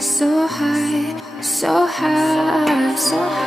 So high, so high, so high.